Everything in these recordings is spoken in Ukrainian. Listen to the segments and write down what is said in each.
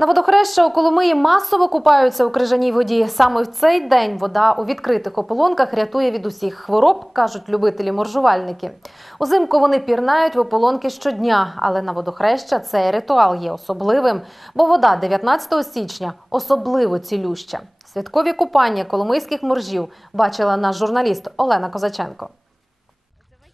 На водохреща у Коломиї масово купаються у крижаній воді. Саме в цей день вода у відкритих ополонках рятує від усіх хвороб, кажуть любителі-моржувальники. Узимку вони пірнають в ополонки щодня, але на водохреща цей ритуал є особливим, бо вода 19 січня особливо цілюща. Святкові купання коломийських моржів бачила наш журналіст Олена Козаченко.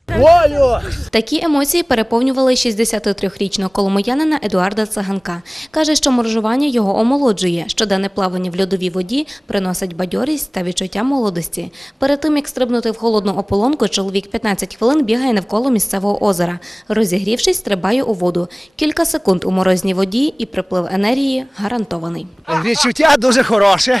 Волю! Такі емоції переповнювали 63-річного коломиянина Едуарда Цаганка. Каже, що моржування його омолоджує. Щоденне плавання в льодовій воді приносить бадьорість та відчуття молодості. Перед тим, як стрибнути в холодну ополонку, чоловік 15 хвилин бігає навколо місцевого озера. Розігрівшись, стрибає у воду. Кілька секунд у морозній воді і приплив енергії гарантований. Відчуття дуже хороше.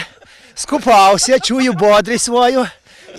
Скупався, чую бодрість свою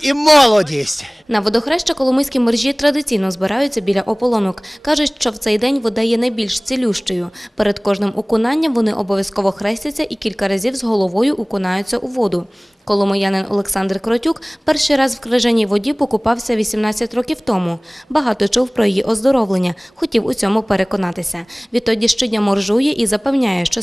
і молодість. На водохреща коломийські моржі традиційно збираються біля ополонок. Кажуть, що в цей день вода є найбільш цілющою. Перед кожним окунанням вони обов'язково хрестяться і кілька разів з головою окунаються у воду. Коломиянин Олександр Кротюк перший раз в крижаній воді покупався 18 років тому. Багато чув про її оздоровлення, хотів у цьому переконатися. Відтоді щодня моржує і запевняє, що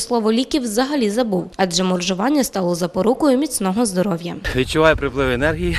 слово ліків взагалі забув, адже моржування стало запорукою міцного здоров'я. Відчуваю приплив енергії,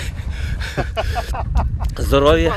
здоров'я,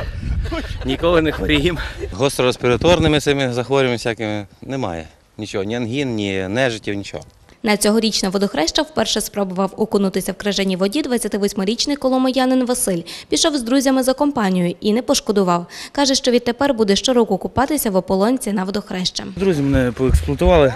ніколи не хворіємо. Гострореспіраторними цими захворюваннями всякими немає. Нічого, ні ангін, ні нежиттів, нічого. На цьогорічне водохреща вперше спробував окунутися в крижаній воді 28-річний коломиянин Василь. Пішов з друзями за компанією і не пошкодував. Каже, що відтепер буде щороку купатися в ополонці на водохреща. Друзі мене поексплуатували,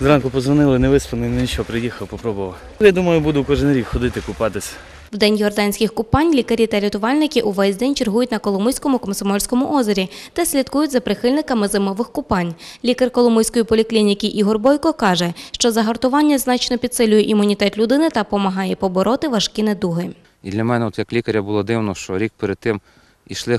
зранку позвонили, не виспаний, нічого, приїхав, попробував. Я думаю, буду кожен рік ходити купатися. В день йорданських купань лікарі та рятувальники увесь день чергують на Коломийському комсомольському озері та слідкують за прихильниками зимових купань. Лікар Коломийської поліклініки Ігор Бойко каже, що загартування значно підсилює імунітет людини та допомагає побороти важкі недуги. І для мене, от як лікаря, було дивно, що рік перед тим йшли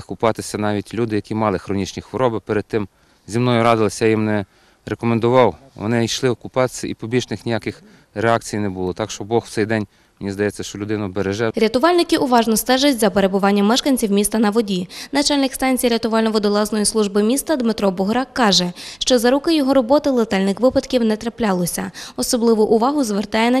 купатися навіть люди, які мали хронічні хвороби. Перед тим зі мною радилися, їм не рекомендував. Вони йшли купатися і побічних ніяких реакцій не було. Так що Бог в цей день, мені здається, що людину береже. Рятувальники уважно стежать за перебуванням мешканців міста на воді. Начальник станції рятувально-водолазної служби міста Дмитро Буграк каже, що за роки його роботи летальних випадків не траплялося. Особливу увагу звертає на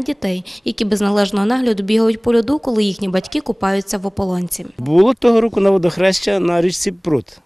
дітей, які без належного нагляду бігають по льоду, коли їхні батьки купаються в ополонці. Було того року на водохреща на річці Прут.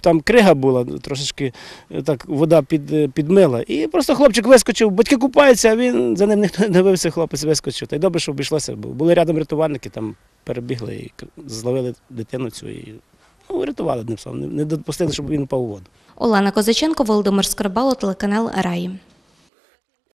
Там крига була, трошечки е, так вода під, е, підмила. І просто хлопчик вискочив, батьки купаються, а він за ним ніхто не дивився, хлопець вискочив. Та й добре, що обійшлося. Були рядом рятувальники, там перебігли і зловили дитину цю і ну, рятували одним словом. Не- допустили, щоб він упав у воду. Олена Козаченко, Володимир Скарбало, телеканал Раї.